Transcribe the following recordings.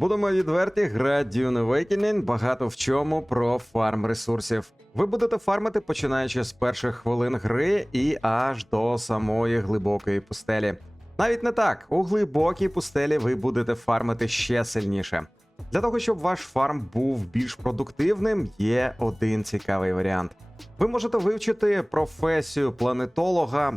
Будемо відверті, гра Dune Awakening багато в чому про фарм ресурсів. Ви будете фармити починаючи з перших хвилин гри і аж до самої глибокої пустелі. Навіть не так, у глибокій пустелі ви будете фармити ще сильніше. Для того, щоб ваш фарм був більш продуктивним, є один цікавий варіант. Ви можете вивчити професію планетолога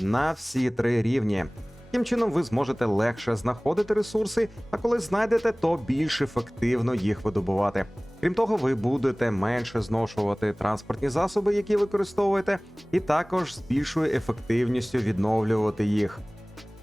на всі три рівні. Таким чином, ви зможете легше знаходити ресурси, а коли знайдете, то більш ефективно їх видобувати. Крім того, ви будете менше зношувати транспортні засоби, які використовуєте, і також з більшою ефективністю відновлювати їх.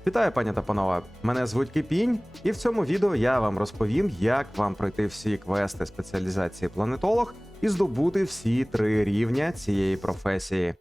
Вітаю, пані та панове! Мене звуть Кипінь, і в цьому відео я вам розповім, як вам пройти всі квести спеціалізації планетолог і здобути всі три рівня цієї професії.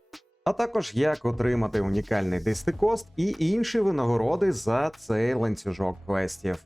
А також як отримати унікальний дистикост і інші винагороди за цей ланцюжок квестів.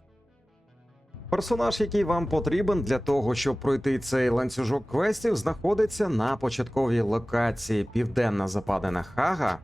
Персонаж, який вам потрібен для того, щоб пройти цей ланцюжок квестів, знаходиться на початковій локації Південна Западина Хага,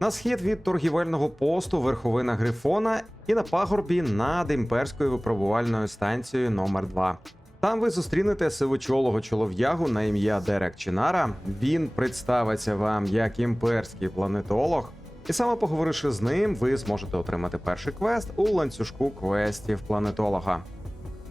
на схід від торгівельного посту Верховина Грифона і на пагорбі над імперською випробувальною станцією номер 2 Там ви зустрінете сивочолого чолов'ягу на ім'я Дерек Чинара. Він представиться вам як імперський планетолог. І саме поговоривши з ним, ви зможете отримати перший квест у ланцюжку квестів планетолога.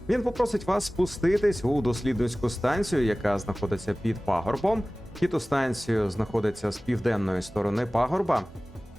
Він попросить вас спуститись у дослідницьку станцію, яка знаходиться під пагорбом. Хіту станцію знаходиться з південної сторони пагорба.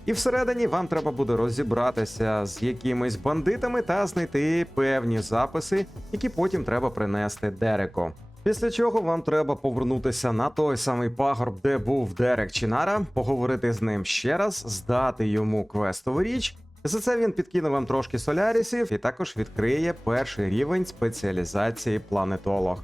І всередині вам треба буде розібратися з якимись бандитами та знайти певні записи, які потім треба принести Дереку. Після чого вам треба повернутися на той самий пагорб, де був Дерек Чинара, поговорити з ним ще раз, здати йому квестову річ. За це він підкине вам трошки солярісів і також відкриє перший рівень спеціалізації планетолог.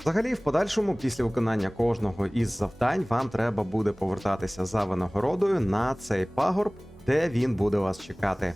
Взагалі, в подальшому, після виконання кожного із завдань, вам треба буде повертатися за винагородою на цей пагорб, де він буде вас чекати.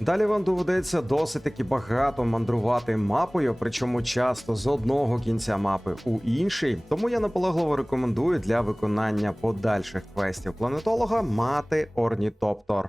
Далі вам доведеться досить таки багато мандрувати мапою, причому часто з одного кінця мапи у інший. Тому я наполегливо рекомендую для виконання подальших квестів планетолога мати орнітоптор.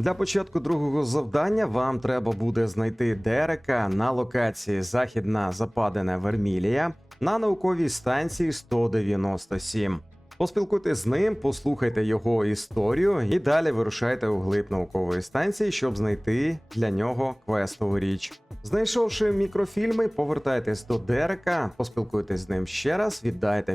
Для початку другого завдання вам треба буде знайти Дерека на локації Західна Западина Вермілія на науковій станції 197. Поспілкуйтесь з ним, послухайте його історію і далі вирушайте у глиб наукової станції, щоб знайти для нього квестову річ. Знайшовши мікрофільми, повертайтесь до Дерека, поспілкуйтесь з ним ще раз, віддайте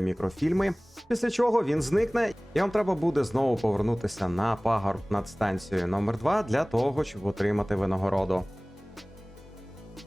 мікрофільми. Після чого він зникне, і вам треба буде знову повернутися на пагорб над станцією номер 2 для того, щоб отримати винагороду.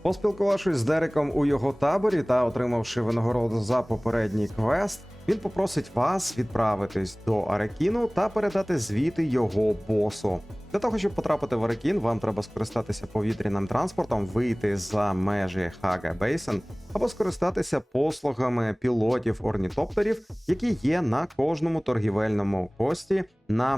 Поспілкувавшись з Дереком у його таборі та отримавши винагороду за попередній квест, він попросить вас відправитись до Аракіну та передати звіти його босу. Для того, щоб потрапити в Аракін, вам треба скористатися повітряним транспортом, вийти за межі Хага Бейсен або скористатися послугами пілотів орнітоптерів, які є на кожному торгівельному пості на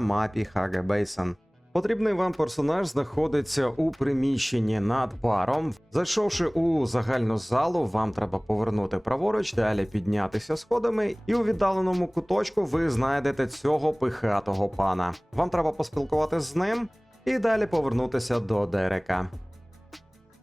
мапі Хага Бейсен. Потрібний вам персонаж знаходиться у приміщенні над баром. Зайшовши у загальну залу, вам треба повернути праворуч, далі піднятися сходами, і у віддаленому куточку ви знайдете цього пихатого пана. Вам треба поспілкуватися з ним і далі повернутися до Дерека.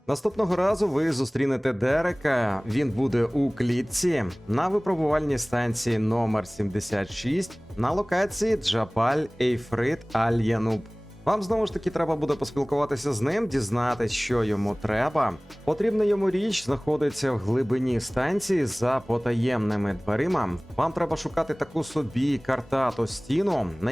Наступного разу ви зустрінете Дерека. Він буде у клітці на випробувальній станції номер 76 на локації Джапаль Ейфрит Аль Януб. Вам знову ж таки треба буде поспілкуватися з ним, дізнатись, що йому треба. Потрібна йому річ знаходиться в глибині станції за потаємними дверима. Вам треба шукати таку собі картату стіну, на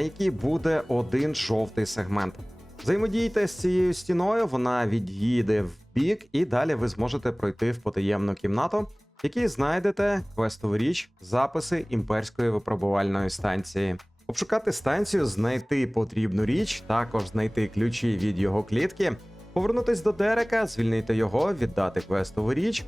якій буде один жовтий сегмент. Взаємодійте з цією стіною, вона від'їде в бік, і далі ви зможете пройти в потаємну кімнату, в якій знайдете квестову річ, записи імперської випробувальної станції. Обшукати станцію, знайти потрібну річ, також знайти ключі від його клітки, повернутись до Дерека, звільнити його, віддати квестову річ.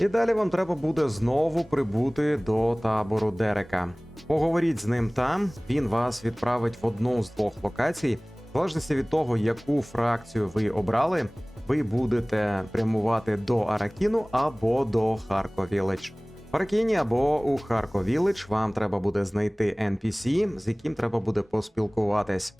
І далі вам треба буде знову прибути до табору Дерека. Поговоріть з ним там, він вас відправить в одну з двох локацій. В залежності від того, яку фракцію ви обрали, ви будете прямувати до Аракіну або до Харковілич. В Аркіні або у Харковілич вам треба буде знайти NPC, з яким треба буде поспілкуватись.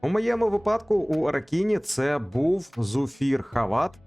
У моєму випадку у Аракіні це був Зуфір Хават.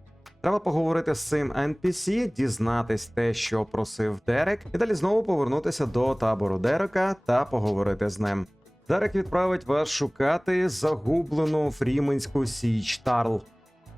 Треба поговорити з цим NPC, дізнатись те, що просив Дерек, і далі знову повернутися до табору Дерека та поговорити з ним. Дерек відправить вас шукати загублену фріменську січ Тарл.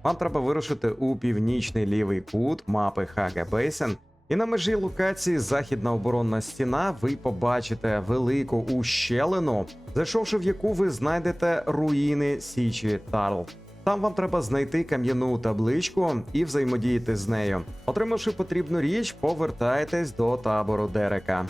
Вам треба вирушити у північний лівий кут мапи Хага Бейсен, і на межі локації Західна оборонна стіна ви побачите велику ущелину, зайшовши в яку ви знайдете руїни Січі Тарл. Там вам треба знайти кам'яну табличку і взаємодіяти з нею. Отримавши потрібну річ, повертайтесь до табору Дерека.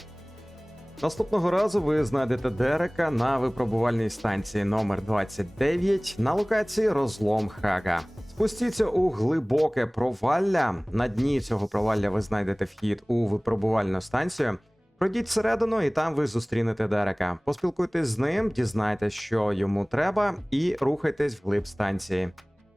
Наступного разу ви знайдете Дерека на випробувальній станції номер 29 на локації розлом Хага. Спустіться у глибоке провалля. На дні цього провалля ви знайдете вхід у випробувальну станцію. Пройдіть всередину, і там ви зустрінете Дерека. Поспілкуйтесь з ним, дізнайтесь, що йому треба, і рухайтесь вглиб станції.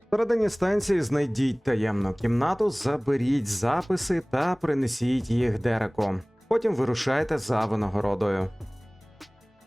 Всередині станції знайдіть таємну кімнату, заберіть записи та принесіть їх Дереку. Потім вирушайте за винагородою.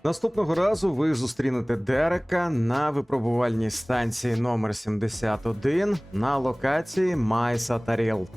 Наступного разу ви зустрінете Дерека на випробувальній станції номер 71 на локації Майса Таріл.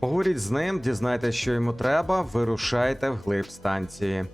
Поговоріть з ним, дізнайтесь, що йому треба, вирушайте вглиб станції.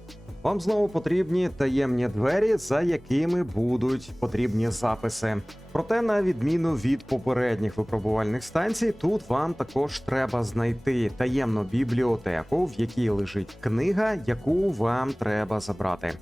Вам знову потрібні таємні двері, за якими будуть потрібні записи. Проте, на відміну від попередніх випробувальних станцій, тут вам також треба знайти таємну бібліотеку, в якій лежить книга, яку вам треба забрати.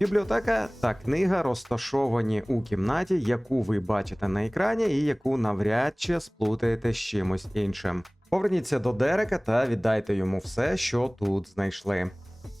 Бібліотека та книга розташовані у кімнаті, яку ви бачите на екрані, і яку навряд чи сплутаєте з чимось іншим. Поверніться до Дерека та віддайте йому все, що тут знайшли.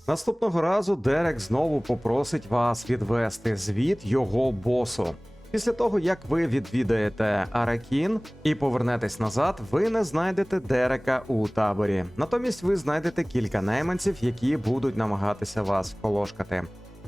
Наступного разу Дерек знову попросить вас відвести звіт його босу. Після того, як ви відвідаєте Аракін і повернетесь назад, ви не знайдете Дерека у таборі. Натомість ви знайдете кілька найманців, які будуть намагатися вас вполошкати.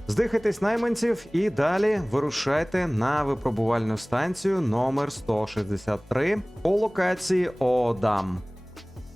Здихайтесь найманців і далі вирушайте на випробувальну станцію номер 163 по локації Оодам.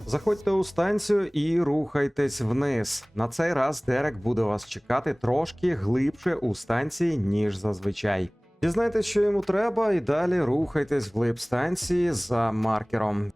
Заходьте у станцію і рухайтесь вниз. На цей раз Дерек буде вас чекати трошки глибше у станції, ніж зазвичай. Дізнайтесь, що йому треба, і далі рухайтесь вглиб станції за маркером.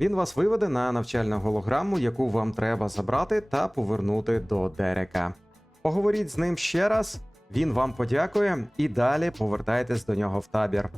Він вас виведе на навчальну голограму, яку вам треба забрати та повернути до Дерека. Поговоріть з ним ще раз, він вам подякує, і далі повертайтесь до нього в табір.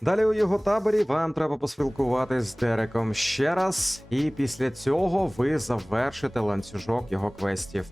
Далі у його таборі вам треба поспілкуватись з Дереком ще раз, і після цього ви завершите ланцюжок його квестів.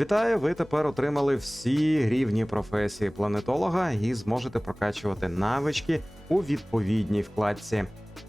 Вітаю, ви тепер отримали всі рівні професії планетолога і зможете прокачувати навички у відповідній вкладці.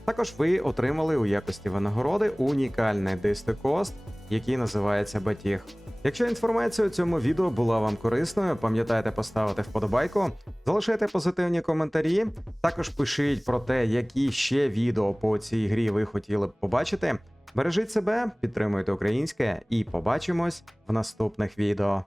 Також ви отримали у якості винагороди унікальний дистикост, який називається Батіг. Якщо інформація у цьому відео була вам корисною, пам'ятайте поставити вподобайку, залишайте позитивні коментарі. Також пишіть про те, які ще відео по цій грі ви хотіли б побачити. Бережіть себе, підтримуйте українське і побачимось в наступних відео.